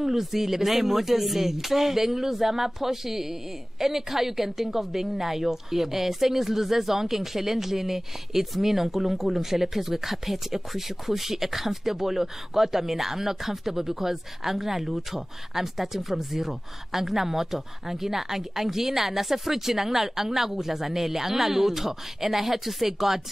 ngiluzile bese Ney'moto ngiluzile. ezinhle. bengiluze ama Porsche any car you can think of benginayo eh sengiziluze zonke ngihlele endlini. It's me noNkulunkulu ngihlele phezulu kwecarpet ekhushi khushi e comfortable kodwa mina i'm not comfortable because anginalutho. I'm starting from zero. Anginamoto. Angina angi- angina nase fridge angina anginakudla zanele. Anginalutho. And i had to say god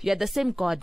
you are the same god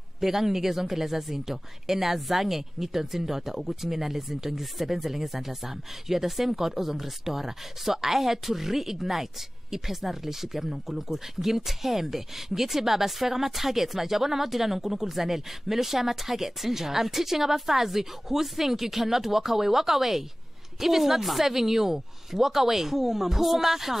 bekanginike zonke leza zinto. Enazange ngidonsa indoda ukuthi mina lezi zinto ngizisebenzele ngezandla zami. You are the same god ozongirestore so i had to reignite i-personal relationship yami noNkulunkulu. Ngimthembe. Ngithi baba sifeka ama targets manje. Yabona amadila noNkulunkulu zanele kumele ushaye ama targets Injalo. i'm teaching abafazi who think you cannot walk away. Walk away. If it's not Phuma. serving you walk away. Phuma, phuma. Musukuhlala.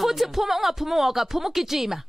futhi phuma ungaphuma walka phuma ugijima.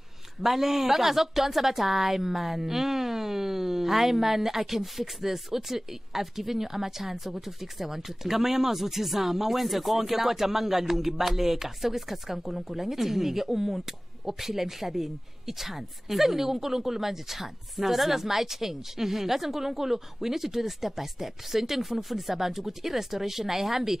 Baleka. Bangazokudonsa bathi hayi man. Mm. hayi man i can fix this. Uthi i've given you ama chance ukuthi ufixe 1 2 3 ngamanye amazwi uthi zama wenze it's- konke now- kodwa mangalungi baleka. Sekuyisikhathi kaNkuluNkulu angithi Mhm. nginike umuntu ophila emhlabeni ichance. Senginike uNkulunkulu manje chance so Nazi that ya. was my change. Ngathi uNkulunkulu we need to do this step by step. So into engifuna ukufundisa abantu ukuthi i restoration ayihambi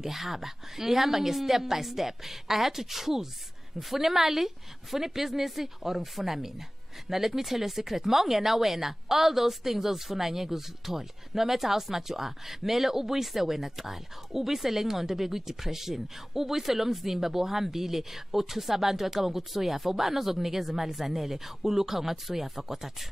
ngehaba ihamba nge step by step. I had to choose ngifuna imali ngifuna ibusiness or ngifuna mina Now let me tell you a secret. Mawungena wena, all those things ozifuna ngeke uzithole. No matter how smart you are. Mele ubuyise wena qala. Ubuyise lengqondo beku depression. Ubuyise lo mzimba bohambile othusa abantu bacabanga ukuthi soyafa. Ubani ozokunikeza imali zanele? Ulukha ngathi soyafa kodwa thu.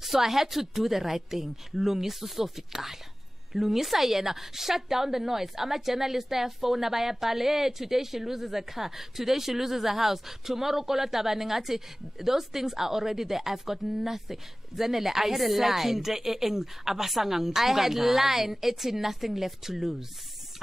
So I had to do the right thing. Lungisa uSophie qala. Lungisa yena shut down the noise. Ama journalists ayafona bayabhala hey today she loses a car. Today she loses a house. Tomorrow kolota bani ngathi those things are already there. I've got nothing. Zanele i had a line. into eng- abasanga i had line ethi nothing left to lose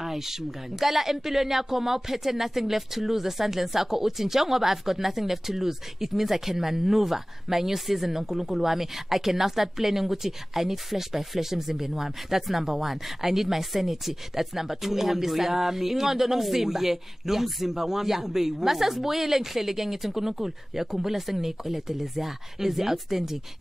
ayish mngani ngicela empilweni yakho mawuphethe nothing left to lose esandleni sakho uthi njengoba i've got nothing left to lose it means i can maneuver my new season noNkulunkulu wami. I can now start planning ukuthi i need flesh by flesh emzimbeni wami. That's number 1 i need my sanity. That's number 2 Ingqondo ehambisana. yami inqondo nomzimba. ibuye, nomzimba wami ube yiwona. mase sibuyile ngihlele ke ngithi uNkulunkulu uyakhumbula senginezikwelete leziya ezi outstanding.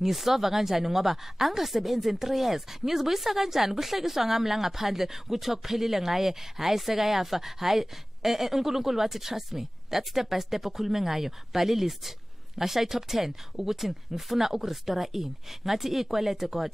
Ngisova kanjani ngoba angasebenzi in 3 years? Ngizibuyisa kanjani? Kuhlekiswa ngami la ngaphandle kuthiwa kuphelile ngaye hayi sekayafa hayi eh, eh, uNkulunkulu wathi trust me that step by step okhulume ngayo bhala list ngashaya i top 10 ukuthi ngifuna ukurestore ini. Ngathi ikwelete god.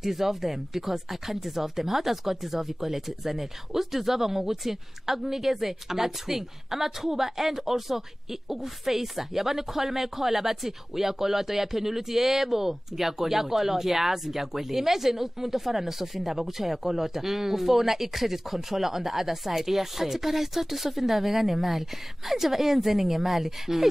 Dissolve them because I can't dissolve them. How does God dissolve equality Zanel? Usidissolve ngokuthi akunikeze that Amathuba. thing amathuba and also i- ukufacea. Yabona icall my call abathi uyakolota uyaphendula uthi yebo ngiyakolota ngiyazi ngiyakweleta Imagine u- umuntu ofana noSofindaba kuthiwa yakolota kufona i-credit controller on the other side. Iyahleka. Athi but I thought uSofindaba bekanemali. Manje bayenzeni ngemali? Hey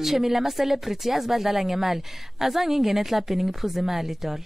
chemi lama celebrity yazi badlala ngemali. Azange ingene eklabhini ngiphuza imali doll.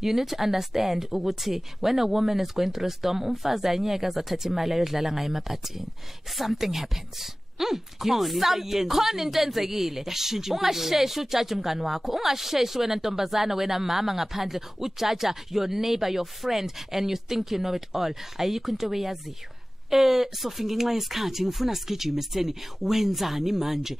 You need to understand ukuthi when a woman is going through a storm umfazi anyeke azathatha imali ayodlala ngayo emabhatini. Something happened. Hmm, you- khona into some- eyenzekile. khona into enzekile ungasheshi ujaji umngani wakho ungasheshi wena ntombazana wena mama ngaphandle ujaja your neighbor your friend and you think you know it all ayikho into oyaziyo Eh Sofi ngenxa yesikhathi ngifuna sigijime sitheni? Wenzani manje?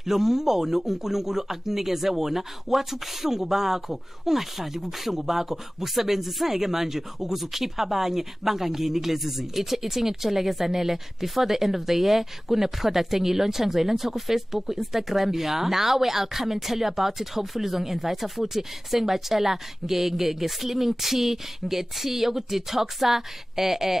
Lo mbono uNkulunkulu akunikeze wona wathi ubhlungu bakho ungahlali kubhlungu bakho busebenziseke manje ukuze ukhipha abanye bangangeni kulezi zinto. Ithi ithi ngikutsheleke zanele before the end of the year kune product engiyilauncha ngizoyilauncha ku Facebook ku Instagram Yeah. nawe I'll come and tell you about it. Hopefully uzongi-invite futhi. Sengibatshela nge nge, nge slimming tea nge tea yoku detoxa eh eh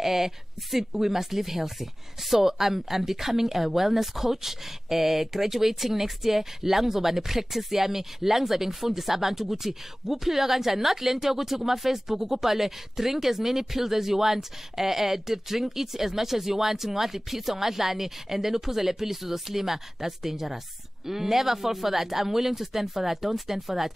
eh si- we must live healthy. Healthy. So i'm i'm becoming a wellness coach uh graduating next year. La ngizoba ne practice yami. La ngizabe ngifundisa abantu ukuthi kuphilwa kanjani. Not lento yokuthi kuma Facebook kubhalwe drink as many pills as you want. Uh, uh drink eat as much as you want. Ngadli pizza ngadlani and then uphuze le pills uzoslima that's dangerous. Mm. never fall for that. I'm willing to stand for that. Don't stand for that.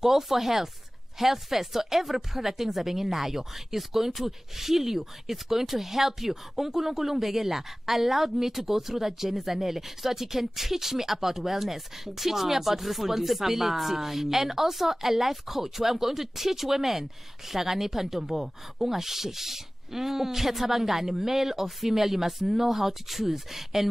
Go for health health first. So every product engizabe nginayo is going to heal you. It's going to help you. uNkulunkulu ngibeke la allowed me to go through that journey zanele so that he can teach me about wellness teach me about responsibility and also a life coach where I'm going to teach women hlakanipha ntombo ungasheshi ukhetha abangani male or female you must know how to choose. And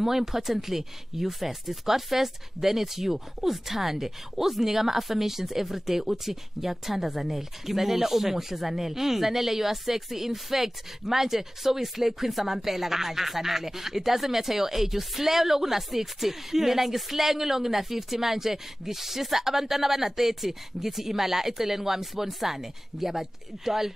more importantly you first. It's god first then it's you. Uzithande. Uzinika ama affirmations every day uthi ngiyakuthanda zanele. Zanele umuhle zanele. Mm. zanele you are sexy. In fact manje so we slay queen samampela kamanje zanele. It doesn't matter your age. You slay lo kuna 60 mina ngislay ngilo ngina 50 manje. Ngishisa abantwana abana 30 ngithi imala eceleni kwami sibonisane. Ngiyabadol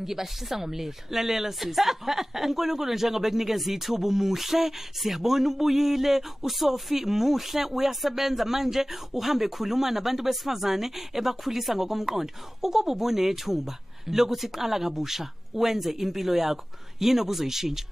ngibashisa ngomlilo. Lalela sisi uNkulunkulu njengoba ekunikeza ithuba umuhle siyabona ubuyile uSophie muhle uyasebenza manje uhambe khuluma nabantu besifazane ebakhulisa ngokomqondo. Ukuba ubunethuba lokuthi qala kabusha wenze impilo yakho yini obuzoyishintsha?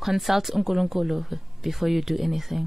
Consult uNkulunkulu before you do anything.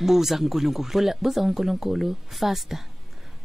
Buza uNkulunkulu. Buza uNkulunkulu faster.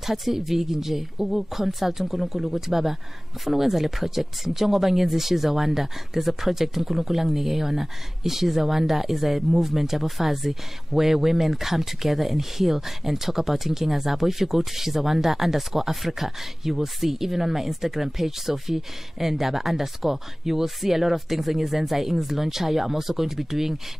Thathi iviki nje ukuconsult uNkulunkulu ukuthi baba ngifuna ukwenza le project. Njengoba ngiyenza ishiza wonder there's a project uNkulunkulu anginike yona. Ishiza wonder is a movement yabafazi where women come together and heal and talk about inkinga zabo. If you go to shiza underscore africa you will see. Even on my instagram page sophie ndaba underscore you will see a lot of things engizenza engizilaunchayo i'm also going to be doing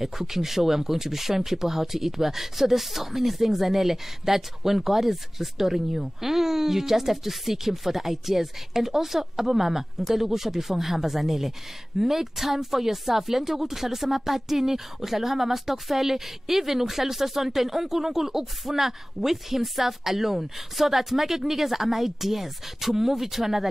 a cooking show where i'm going to be showing people how to eat well. So there's so many things anele that when god is restoring you. Mm. you just have to seek him for the ideas. And also abomama ngicela ukusho before ngihamba zanele. Make time for yourself. Lento ukuthi uhlala usemapatini uhlala uhamba ama stockfele even ukuhlala usesontweni uNkulunkulu ukufuna with himself alone. So that make kunikeza ama ideas to move it to another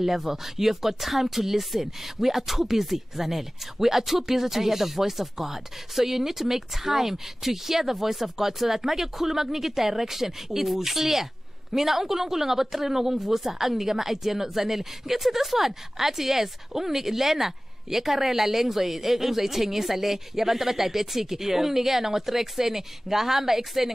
level. You have got time to listen. We are too busy zanele. We are too busy to Eish. hear the voice of God. So you need to make time yeah. to hear the voice of God so that make khuluma direction it's Uzi. clear mina uNkulunkulu ngabo 3 nokungivusa anginike ama idea zanele ngithi this one athi yes unginike lena yekarela le ngizoyithengisa le yabantu abadiabetic unginike yona ngo3 ekseni ngahamba ekseni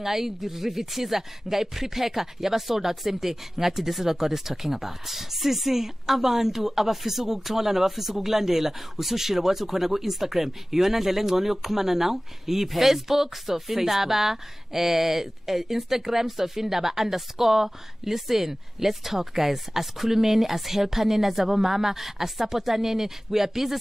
ngayirevitiza ngayiprepare yaba sold out same day. Ngathi this is what God is talking about. Sisi abantu abafisa ukukuthola nabafisa ukukulandela usushilo wathi khona ku Instagram iyona ndlela engcono yokuxhumana nawe? Yiphe Facebook sofindaba eh Instagram sofindaba_ listen let's talk guys. Asikhulumeni asihelpaneni azabo mama asupportaneni we are busy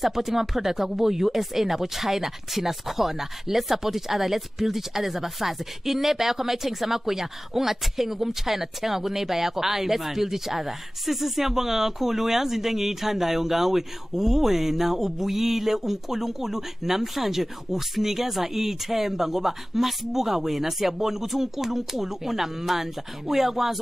supporting ama products akubo USA nabo China thina sikhona. Let's support each other let's build each other abafazi. Ineighbor yakho mayithengisa amagwinya ungathengi kumchina thenga ku neighbor yakho let's man. build each other. Sisi siyabonga kakhulu. Uyazi into engiyithandayo ngawe? Uwena ubuyile uNkulunkulu namhlanje usinikeza ithemba ngoba masibuka wena. Siyabona ukuthi uNkulunkulu unamandla. Uyakwazi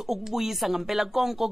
ukubuyisa ngempela konke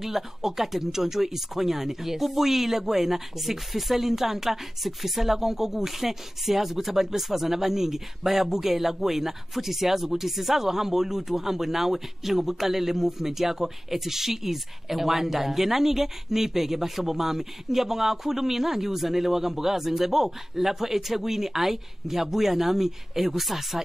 okukade kuntshontshwe isikhonyane. Kubuyile kuwena sikufisela inhlanhla sikufisela konke okuhle siyazi ukuthi abantu besifazane abaningi bayabukela kuwena futhi siyazi ukuthi sisazohamba olude uhambo nawe njengoba uqalele movement yakho ethi she is a wonder. ngenani ke niyibheke bahlobo bami. Ngiyabonga kakhulu mina ngiwuzanele wakambukazi ngcebo lapho eThekwini. Hayi ngiyabuya nami um kusasa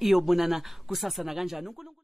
iyobonana kusasa nakanjani uNkulunkulu